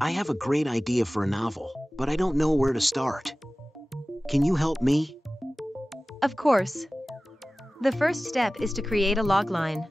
I have a great idea for a novel, but I don't know where to start. Can you help me? Of course. The first step is to create a logline.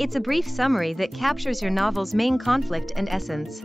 It's a brief summary that captures your novel's main conflict and essence.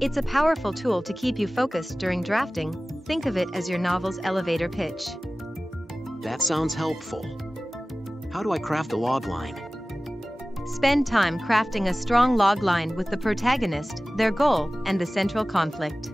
It's a powerful tool to keep you focused during drafting, think of it as your novel's elevator pitch. That sounds helpful. How do I craft a logline? Spend time crafting a strong logline with the protagonist, their goal, and the central conflict.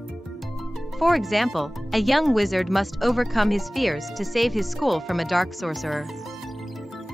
For example, a young wizard must overcome his fears to save his school from a dark sorcerer.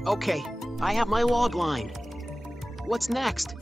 Okay, I have my logline. What's next?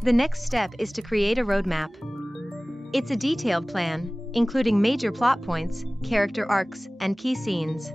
The next step is to create a roadmap. It's a detailed plan, including major plot points, character arcs, and key scenes.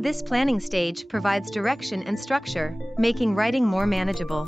This planning stage provides direction and structure, making writing more manageable.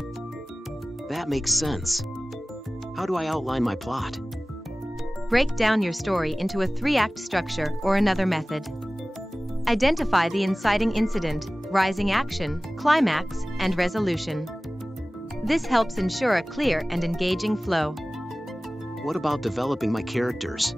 That makes sense. How do I outline my plot? Break down your story into a three-act structure or another method. Identify the inciting incident, rising action, climax, and resolution. This helps ensure a clear and engaging flow. What about developing my characters?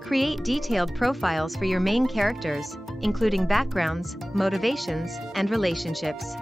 Create detailed profiles for your main characters, including backgrounds, motivations, and relationships.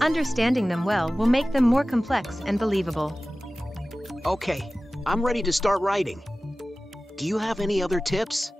Understanding them well will make them more complex and believable. Okay, I'm ready to start writing. Do you have any other tips?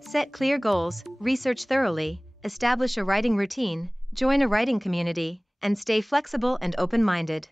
Set clear goals, research thoroughly, establish a writing routine, join a writing community, and stay flexible and open-minded.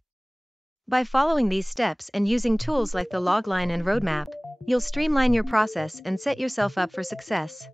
By following these steps and using tools like the logline and roadmap, you'll streamline your process and set yourself up for success.